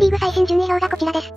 アリーグ最新順位表がこちらです。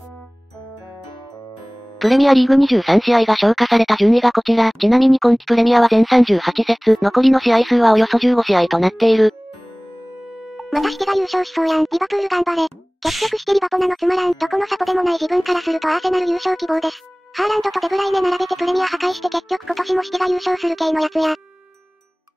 プレミアリーグ23試合が消化された順位がこちら。ちなみに今季プレミアは全38節、残りの試合数はおよそ15試合となっている。またしてが優勝しそうやん。リバプール頑張れ。結局してリバポナのつまらん、どこのサポでもない自分からするとアーセナル優勝希望です。ハーランドとデブライネ並べてプレミア破壊して結局今年もしてが優勝する系のやつや。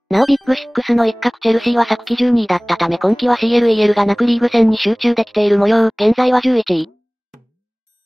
なおビッグ6の一角チェルシーは昨季12位だったため今季は CLEL がなくリーグ戦に集中できている模様。現在は11位。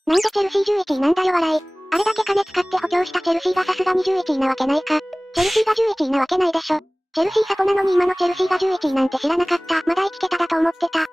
なんでチェルシー11位なんだよ笑い。あれだけ金使って補強したチェルシーがさすがに11位なわけないか。チェルシーが11位なわけないでしょ。チェルシーサポなのに今のチェルシーが11位なんて知らなかった。まだ1桁だと思ってた。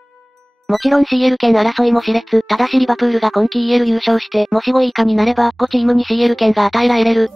もちろん CL 権争いも熾烈。ただしリバプールが今季 EL 優勝して、もし5位以下になれば、5チームに CL 権が与えられる。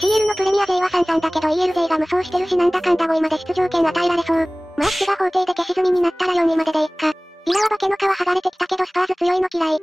CL のプレミア勢は散々だけど EL 勢が無双してるしなんだかんだ5位まで出場権与えられそう。まあ、死が法廷で消し済みになったら4位まででいっか。ビラは化けの皮剥がれてきたけどスパーズ強いの嫌い。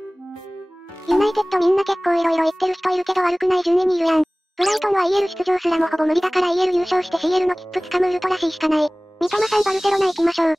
ユナイテッドみんな結構色々言ってる人いるけど悪くない順位にいるやん。ブライトンは EL 出場すらもほぼ無理だから EL 優勝して CL の切符つかむウルトラ C しかない。三笘さんバルセロナ行きましょう。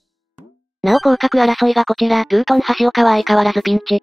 なお降格争いがこちら、ルートン橋岡は相変わらずピンチ。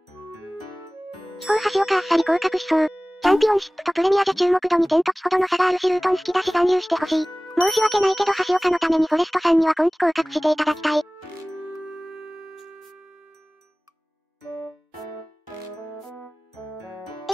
地方橋岡あっさり降格しそう。チャンピオンシップとプレミアじゃ注目度に天と地ほどの差があるしルートン好きだし残留してほしい。申し訳ないけど橋岡のためにフォレストさんには今季降格していただきたい。エ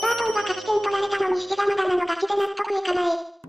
バートンが勝ち点取られたのに引きがまだなのガチで納得いかない。